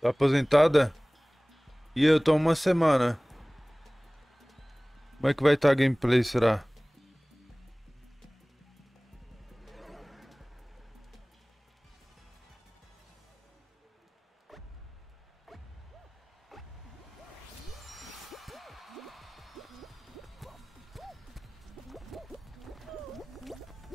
Tá aposentada? E eu tô uma semana. Como é que vai estar tá a gameplay, será?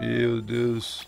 Meu Deus.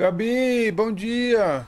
Gabi, bom dia.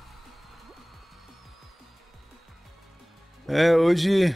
É, hoje.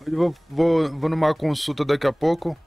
Hoje vou, vou, vou numa consulta daqui a pouco.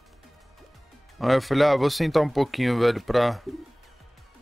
Aí eu falei, ah, vou sentar um pouquinho, velho, pra.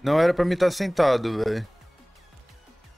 Não era pra mim estar tá sentado, velho.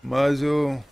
Mas eu.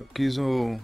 Eu quis um. Um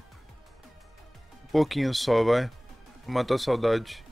pouquinho só, vai. Vou matar a saudade.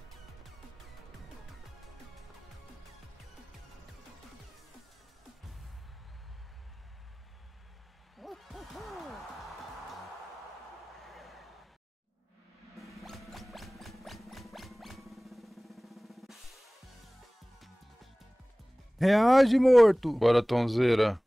Reage, morto. Bora, tonzeira.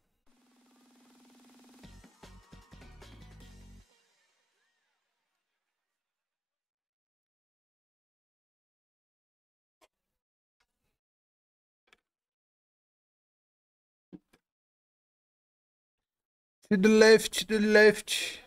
To the left, to the left.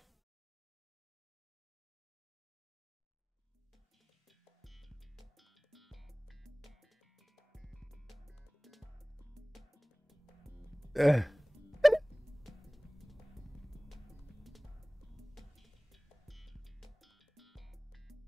É.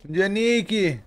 Bom dia, Nick.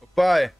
O pai.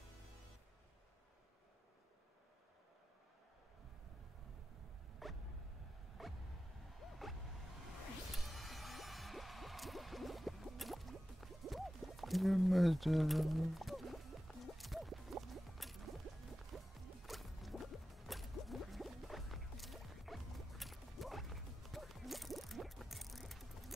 Imagine.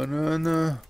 Banana.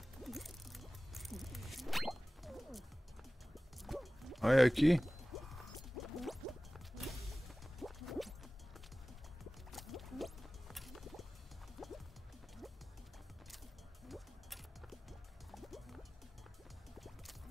Olha aqui.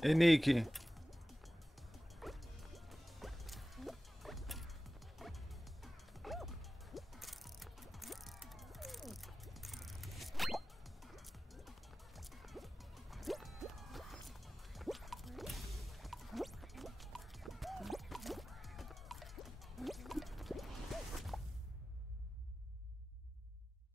Ei, Nick.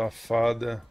Safada.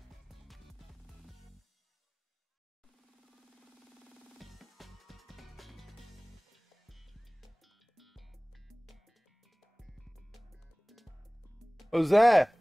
Ô Zé!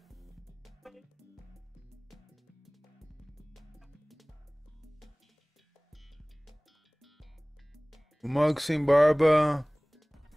O mago sem barba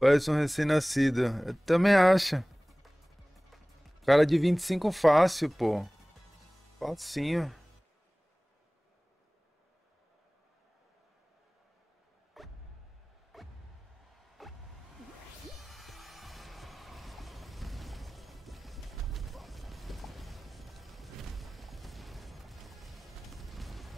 parece um recém-nascido. Eu também acho. Cara de 25 fácil, pô. Facinho.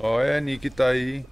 Olha, Nick tá aí.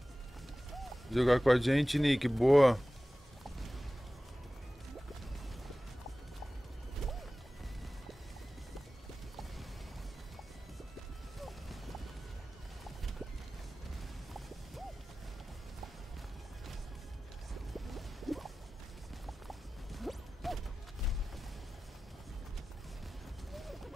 Jogar com a gente, Nick. Boa.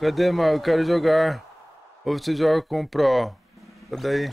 Cadê, mano? Eu quero jogar. Ou você joga com o Pro? Cadê aí?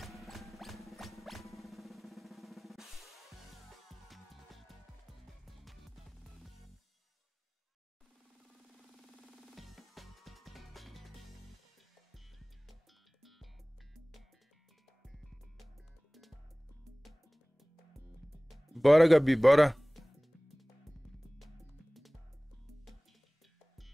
Bora, Gabi, bora.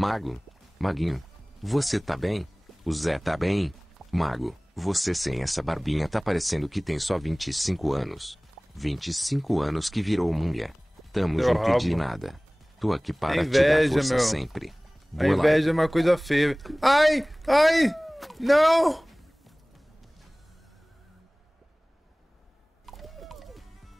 Mago. Maguinho. Você tá bem? O Zé tá bem? Mago, você sem essa barbinha tá parecendo que tem só 25 anos. 25 anos que virou múmia. Tamo Meu junto e de rabo. nada. Tô aqui para É te dar inveja, força meu. sempre. A Boa lá. inveja é uma coisa feia. Ai! Ai! Não!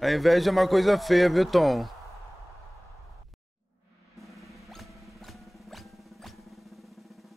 A inveja é uma coisa feia, viu, Tom?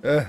É.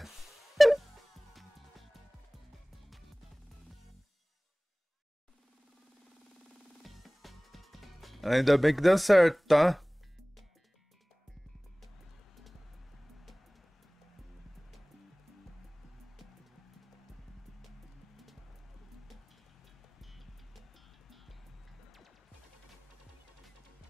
Ainda bem que deu certo, tá?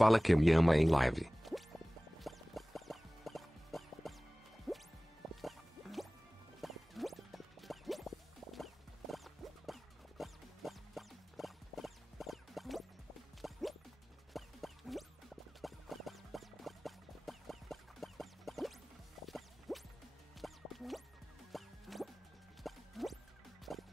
Fala que me ama em live.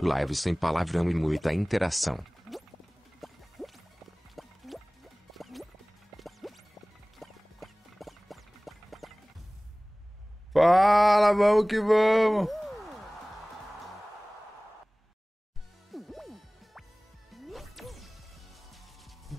Live sem palavrão e muita interação. Fala, vamos que vamos!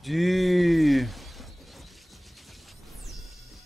de...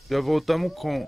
Já voltamos com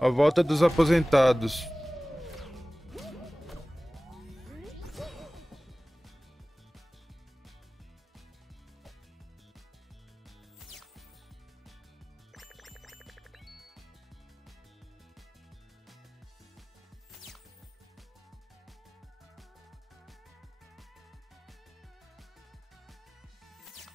a volta dos aposentados.